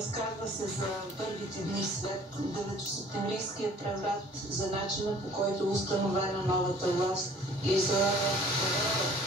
Разказва се за първите дни след 9-септемврийския преврат, за начина по който е установена новата власт и за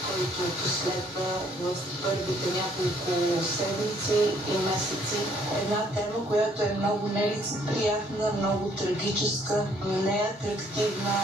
който последва в първите няколко седмици и месеци. Една тема, която е много нелицеприятна, много трагическа, неатрактивна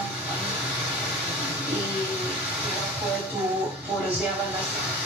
и което поразява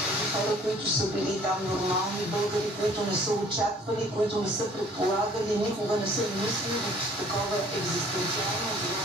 тези хора, които са били там нормални българи, които не са очаквали, които не са предполагали, никога не са мислили в такова екзистенциално зло,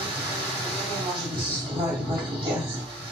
може да се стовари върху тях.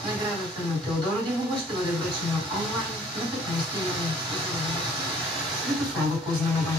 Наградата на Теодора Димова ще бъде връчена онлайн на 15 юни. Светослава Кузнанова.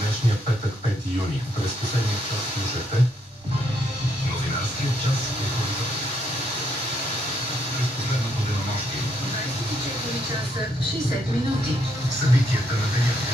Днешния петък 5 юни. През последния час слушате новинарския час от хоризонт. През последното денонощие 24 часа 60 минути. събитията на деня.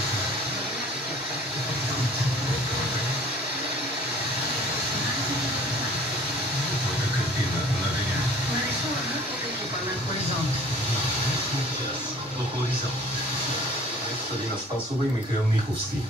Стасовий Михайло Міховський.